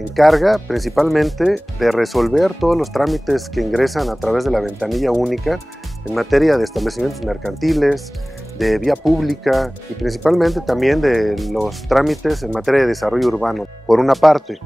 encarga principalmente de resolver todos los trámites que ingresan a través de la ventanilla única en materia de establecimientos mercantiles, de vía pública y principalmente también de los trámites en materia de desarrollo urbano, por una parte.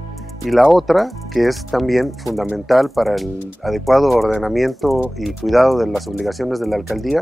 Y la otra, que es también fundamental para el adecuado ordenamiento y cuidado de las obligaciones de la alcaldía,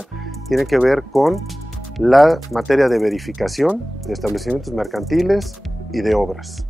tiene que ver con la materia de verificación de establecimientos mercantiles y de obras.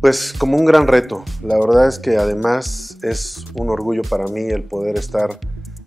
Pues como un gran reto, la verdad es que además es un orgullo para mí el poder estar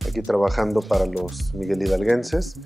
aquí trabajando para los Miguel Hidalguenses.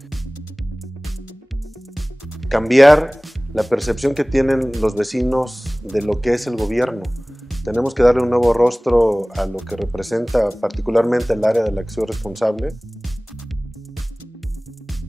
Cambiar la percepción que tienen los vecinos de lo que es el gobierno. Tenemos que darle un nuevo rostro a lo que representa particularmente el área de la acción responsable.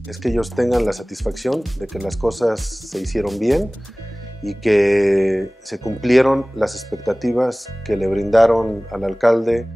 Es que ellos tengan la satisfacción de que las cosas se hicieron bien y que se cumplieron las expectativas que le brindaron al alcalde.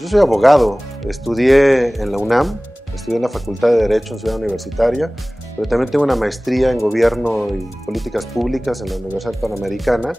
Yo soy abogado, estudié en la UNAM, estudié en la Facultad de Derecho en Ciudad Universitaria, pero también tengo una maestría en Gobierno y Políticas Públicas en la Universidad Panamericana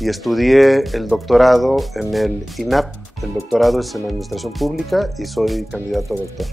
y estudié el doctorado en el INAP. El doctorado es en Administración Pública y soy candidato a doctor.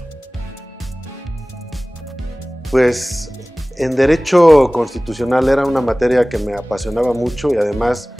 Pues en Derecho Constitucional era una materia que me apasionaba mucho y además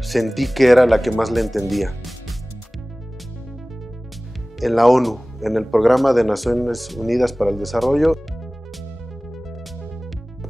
sentí que era la que más le entendía. En la ONU, en el Programa de Naciones Unidas para el Desarrollo,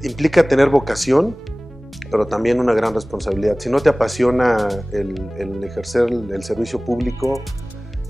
implica tener vocación, pero también una gran responsabilidad. Si no te apasiona el, ejercer el servicio público,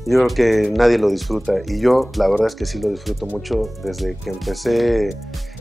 yo creo que nadie lo disfruta. Y yo la verdad es que sí lo disfruto mucho desde que empecé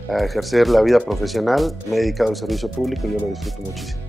a ejercer la vida profesional, me he dedicado al servicio público y yo lo disfruto muchísimo.